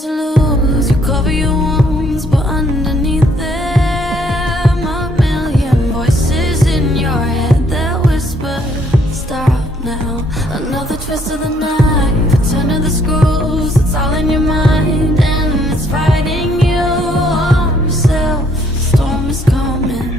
to lose. You cover your wounds, but underneath them a million voices in your head that whisper, Stop now. Another twist of the knife, a turn of the screws. It's all in your mind, and it's fighting you on yourself. Storm is coming.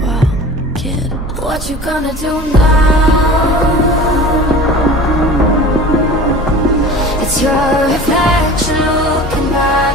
Wow, kid, what you gonna do now?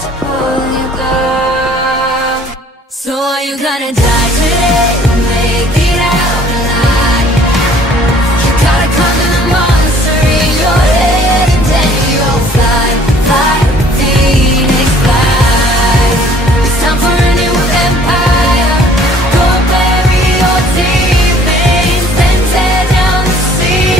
To pull you down. So are you gonna die today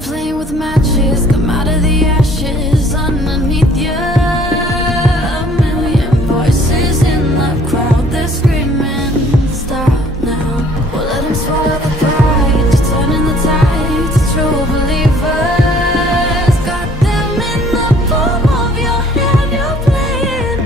Playing with matches Come out of the ashes underneath you A million voices in the crowd They're screaming, stop now. Well, let them swallow the pride You're turning the tide true believers. Got them in the palm of your hand You're playing.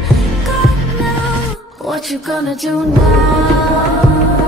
God now What you gonna do now?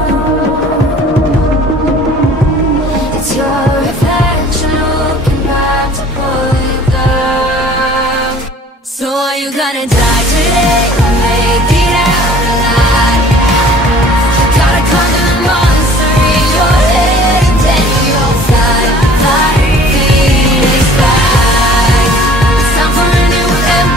you gonna die today? Maybe